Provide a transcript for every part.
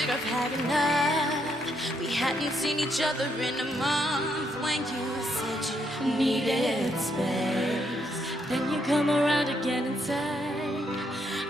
should have had enough. We hadn't seen each other in a month when you said you needed space. Then you come around again and say,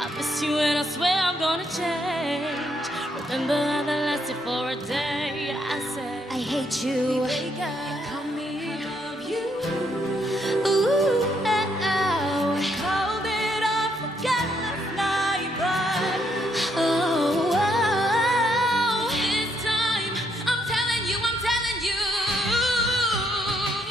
I miss you and I swear I'm gonna change. Remember how that lasted for a day. I said, I hate you.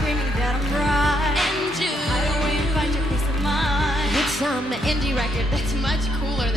Screaming that I'm right. And you. I don't want to find your peace of mind. It's um, an indie record that's much cooler